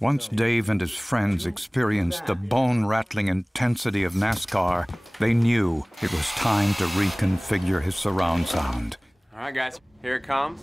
Once Dave and his friends experienced the bone-rattling intensity of NASCAR, they knew it was time to reconfigure his surround sound. All right, guys, here it comes.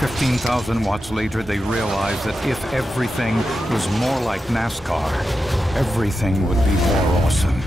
Fifteen thousand watts later, they realized that if everything was more like NASCAR, everything would be more awesome.